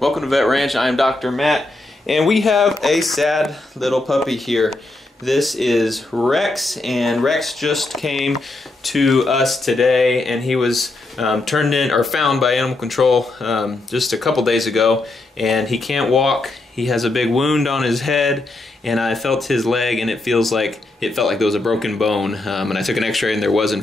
Welcome to Vet Ranch. I am Dr. Matt, and we have a sad little puppy here. This is Rex, and Rex just came to us today, and he was um, turned in or found by animal control um, just a couple days ago, and he can't walk. He has a big wound on his head, and I felt his leg, and it feels like it felt like there was a broken bone. Um, and I took an X-ray, and there was in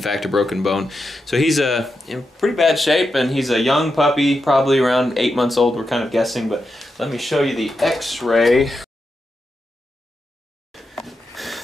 fact a broken bone. So he's uh, in pretty bad shape, and he's a young puppy, probably around eight months old. We're kind of guessing, but let me show you the X-ray.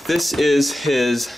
This is his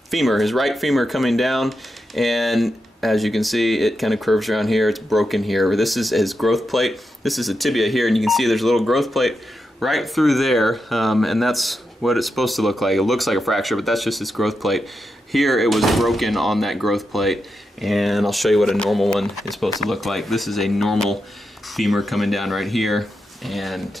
femur, his right femur coming down, and as you can see, it kind of curves around here. It's broken here. This is his growth plate. This is a tibia here, and you can see there's a little growth plate right through there, um, and that's what it's supposed to look like. It looks like a fracture, but that's just its growth plate. Here, it was broken on that growth plate, and I'll show you what a normal one is supposed to look like. This is a normal femur coming down right here, and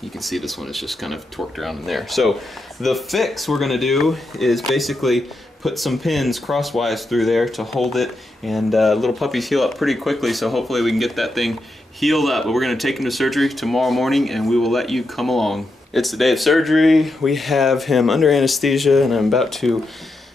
you can see this one is just kind of torqued around in there. So the fix we're gonna do is basically put some pins crosswise through there to hold it and uh, little puppies heal up pretty quickly so hopefully we can get that thing healed up but we're going to take him to surgery tomorrow morning and we will let you come along it's the day of surgery we have him under anesthesia and I'm about to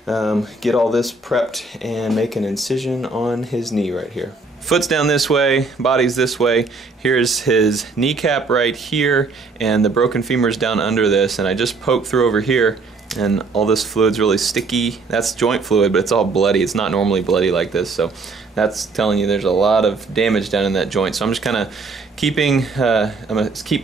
um, get all this prepped and make an incision on his knee right here Foot's down this way, body's this way. Here's his kneecap right here, and the broken femur's down under this. And I just poked through over here, and all this fluid's really sticky. That's joint fluid, but it's all bloody. It's not normally bloody like this, so that's telling you there's a lot of damage down in that joint. So I'm just kind of keeping, uh, I'm gonna keep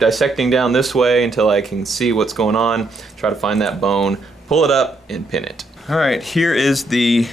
dissecting down this way until I can see what's going on, try to find that bone, pull it up, and pin it. All right, here is the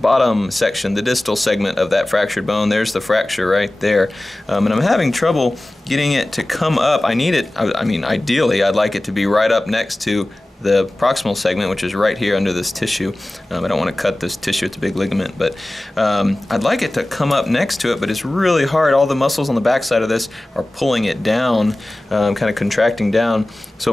bottom section, the distal segment of that fractured bone. There's the fracture right there. Um, and I'm having trouble getting it to come up. I need it, I, I mean, ideally, I'd like it to be right up next to the proximal segment, which is right here under this tissue. Um, I don't want to cut this tissue, it's a big ligament, but um, I'd like it to come up next to it, but it's really hard. All the muscles on the backside of this are pulling it down, um, kind of contracting down. So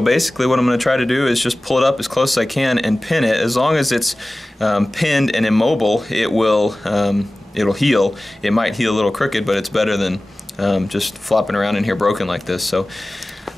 basically what I'm going to try to do is just pull it up as close as I can and pin it. As long as it's um, pinned and immobile, it will um, it'll heal. It might heal a little crooked, but it's better than um, just flopping around in here broken like this. So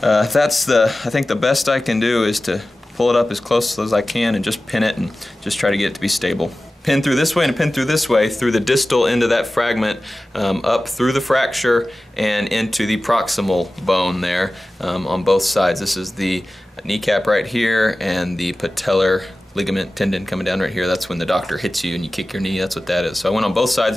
uh, that's the, I think the best I can do is to pull it up as close as I can and just pin it and just try to get it to be stable. Pin through this way and pin through this way through the distal end of that fragment um, up through the fracture and into the proximal bone there um, on both sides. This is the kneecap right here and the patellar ligament tendon coming down right here. That's when the doctor hits you and you kick your knee. That's what that is. So I went on both sides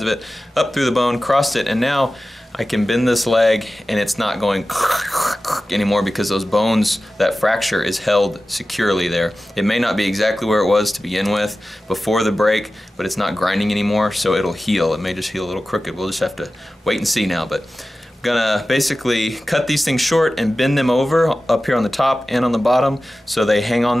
of it, up through the bone, crossed it, and now I can bend this leg and it's not going anymore because those bones, that fracture is held securely there. It may not be exactly where it was to begin with before the break, but it's not grinding anymore, so it'll heal. It may just heal a little crooked. We'll just have to wait and see now. But I'm gonna basically cut these things short and bend them over up here on the top and on the bottom so they hang on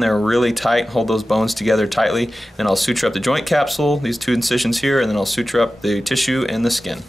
there really tight, hold those bones together tightly. Then I'll suture up the joint capsule, these two incisions here, and then I'll suture up the tissue and the skin.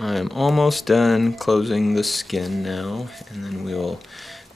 I'm almost done closing the skin now, and then we will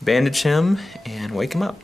bandage him and wake him up.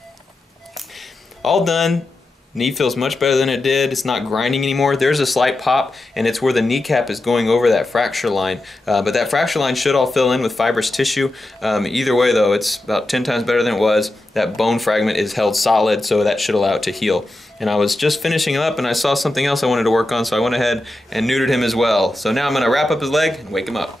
All done. Knee feels much better than it did. It's not grinding anymore. There's a slight pop, and it's where the kneecap is going over that fracture line. Uh, but that fracture line should all fill in with fibrous tissue. Um, either way, though, it's about 10 times better than it was. That bone fragment is held solid, so that should allow it to heal and I was just finishing up and I saw something else I wanted to work on so I went ahead and neutered him as well. So now I'm going to wrap up his leg and wake him up.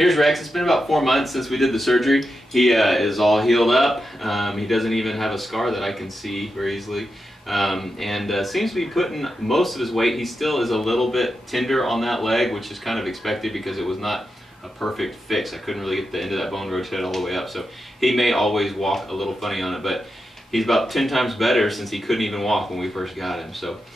Here's Rex. It's been about four months since we did the surgery. He uh, is all healed up. Um, he doesn't even have a scar that I can see very easily um, and uh, seems to be putting most of his weight. He still is a little bit tender on that leg, which is kind of expected because it was not a perfect fix. I couldn't really get the end of that bone rotated all the way up, so he may always walk a little funny on it, but he's about 10 times better since he couldn't even walk when we first got him. So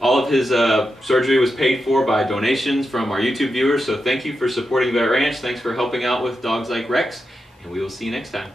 all of his uh, surgery was paid for by donations from our YouTube viewers, so thank you for supporting Vet Ranch. Thanks for helping out with dogs like Rex, and we will see you next time.